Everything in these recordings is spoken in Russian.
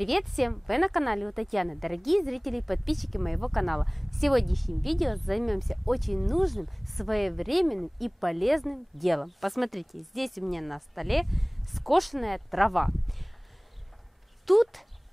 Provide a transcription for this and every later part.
Привет всем! Вы на канале у Татьяны, дорогие зрители и подписчики моего канала. В сегодняшнем видео займемся очень нужным, своевременным и полезным делом. Посмотрите, здесь у меня на столе скошенная трава. Тут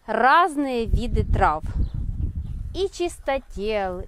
разные виды трав. И чистотел,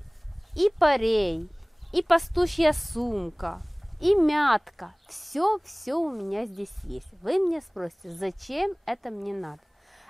и парей, и пастушья сумка, и мятка. Все-все у меня здесь есть. Вы мне спросите, зачем это мне надо?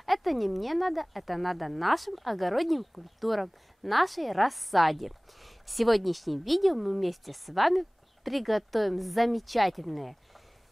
Это не мне надо, это надо нашим огородным культурам, нашей рассаде. В сегодняшнем видео мы вместе с вами приготовим замечательные,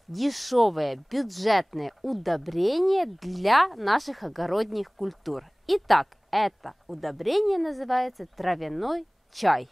дешевые, бюджетные удобрения для наших огородных культур. Итак, это удобрение называется травяной чай.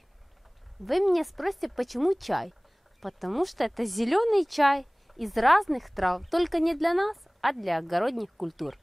Вы меня спросите, почему чай? Потому что это зеленый чай из разных трав, только не для нас, а для огородных культур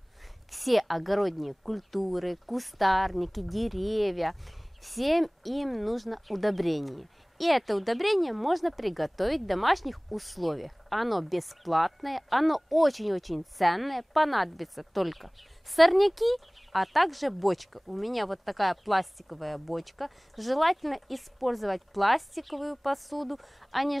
все огородные культуры, кустарники, деревья, всем им нужно удобрение. И это удобрение можно приготовить в домашних условиях. Оно бесплатное, оно очень-очень ценное, понадобится только сорняки, а также бочка. У меня вот такая пластиковая бочка. Желательно использовать пластиковую посуду, а не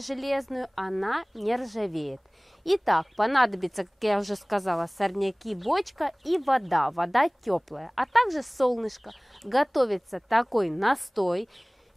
железную, она не ржавеет. Итак, понадобится, как я уже сказала, сорняки, бочка и вода. Вода теплая, а также солнышко. Готовится такой настой,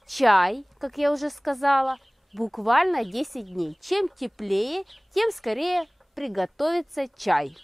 чай, как я уже сказала, буквально 10 дней. Чем теплее, тем скорее приготовится чай.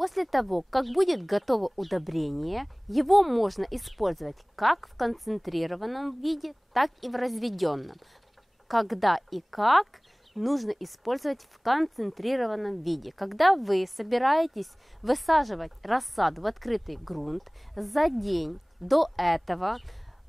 После того, как будет готово удобрение, его можно использовать как в концентрированном виде, так и в разведенном. Когда и как – нужно использовать в концентрированном виде. Когда вы собираетесь высаживать рассаду в открытый грунт, за день до этого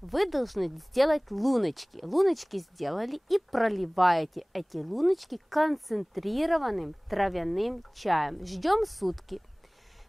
вы должны сделать луночки. Луночки сделали и проливаете эти луночки концентрированным травяным чаем. Ждем сутки.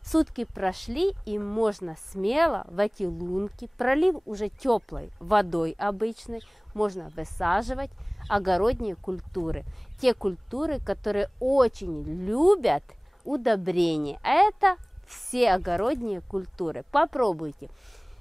Сутки прошли, и можно смело в эти лунки, пролив уже теплой водой обычной, можно высаживать огородные культуры. Те культуры, которые очень любят удобрения. А это все огородные культуры. Попробуйте.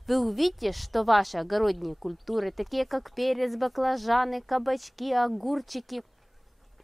Вы увидите, что ваши огородные культуры, такие как перец, баклажаны, кабачки, огурчики,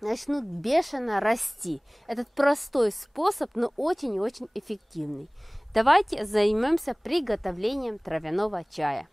начнут бешено расти. Этот простой способ, но очень и очень эффективный. Давайте займемся приготовлением травяного чая.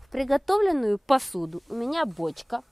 В приготовленную посуду у меня бочка.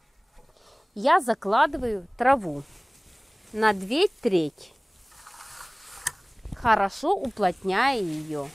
Я закладываю траву на 2 трети. Хорошо уплотняя ее.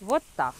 Вот так.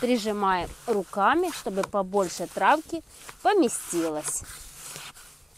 Прижимаем руками, чтобы побольше травки поместилось.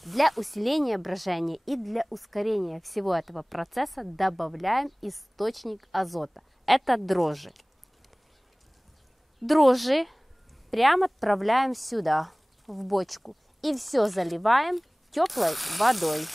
Для усиления брожения и для ускорения всего этого процесса добавляем источник азота. Это дрожжи. Дрожжи прямо отправляем сюда, в бочку. И все заливаем теплой водой.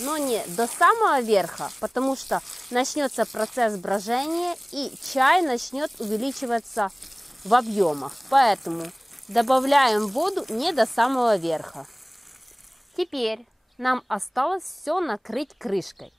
Но не до самого верха, потому что начнется процесс брожения и чай начнет увеличиваться в объемах. Поэтому добавляем воду не до самого верха. Теперь нам осталось все накрыть крышкой.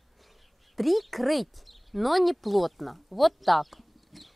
Прикрыть, но не плотно. Вот так.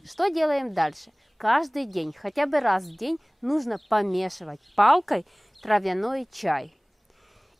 Что делаем дальше? Каждый день, хотя бы раз в день, нужно помешивать палкой травяной чай.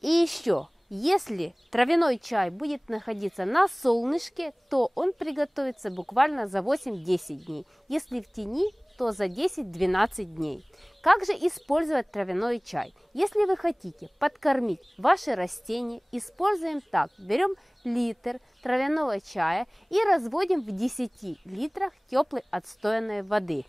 И еще, если травяной чай будет находиться на солнышке, то он приготовится буквально за 8-10 дней. Если в тени, то за 10-12 дней. Как же использовать травяной чай? Если вы хотите подкормить ваши растения, используем так. Берем литр травяного чая и разводим в 10 литрах теплой отстоянной воды.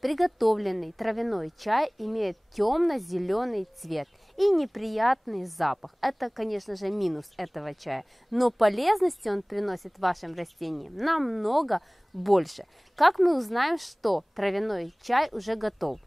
Приготовленный травяной чай имеет темно-зеленый цвет и неприятный запах. Это, конечно же, минус этого чая, но полезности он приносит вашим растениям намного больше. Как мы узнаем, что травяной чай уже готов?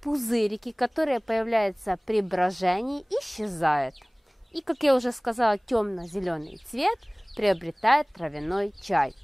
Пузырики, которые появляются при брожении, исчезают. И, как я уже сказала, темно-зеленый цвет приобретает травяной чай.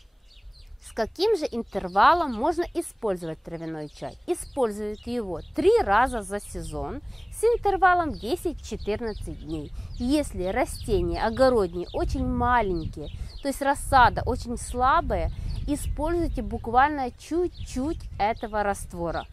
С каким же интервалом можно использовать травяной чай? Используют его три раза за сезон с интервалом 10-14 дней. Если растения огородние очень маленькие, то есть рассада очень слабая, используйте буквально чуть-чуть этого раствора.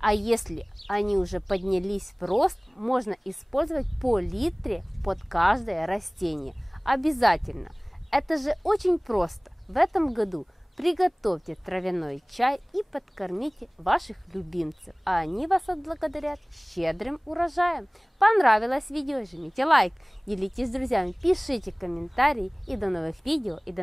А если они уже поднялись в рост, можно использовать по литре под каждое растение. Обязательно. Это же очень просто. В этом году приготовьте травяной чай и подкормите ваших любимцев, а они вас отблагодарят щедрым урожаем. Понравилось видео? Жмите лайк, делитесь с друзьями, пишите комментарии и до новых видео и до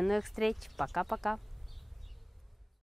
новых встреч. Пока-пока.